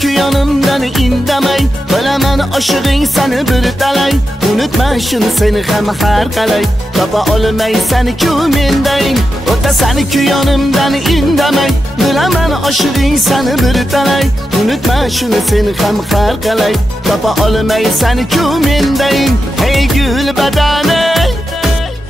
ku yonimdan indamay bilaman oshig'ing seni bir talay unutma shuni seni ham har qalay topa olmaysan ku mendang o'tasan ku yonimdan indamay bilaman oshig'ing seni bir talay unutma shuni seni ham har qalay topa olmaysan ku mendang hey gul badani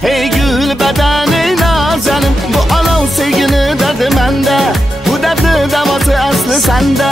hey gul badani nazanim bu olov sevgini dardi manda bu dardi davosi asli sanda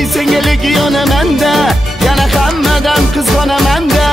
voy singilik yonimanda yana hammadan qizg'onamanda.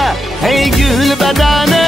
Ey gul badani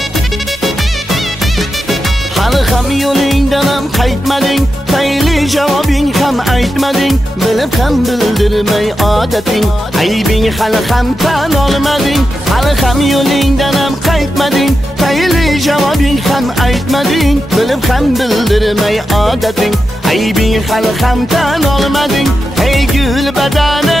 ham yo'lingdan ham qaytmading. Tayli javobing ham aytmading. Bilib ham bildirmay odating. Aybing hali ham tan olmading. Hali ham yo'lingdan ham qaytmading. Tayli javobing ham aytmading. Bilib ham bildirmay odating. Aybing hali ham tan olmading. Hey gul badani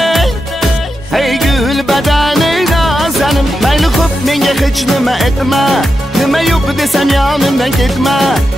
hey gul badani menga hech nima aytma nima yo'q desam yonimdan ketma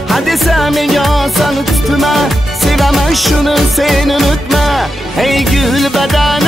ha desa menga oson tutma sevaman shuni sen unutma. Hey gul badani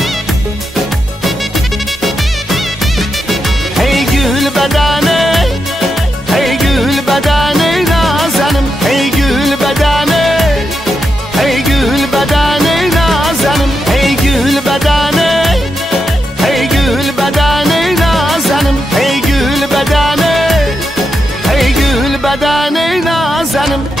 Hey gül bedeni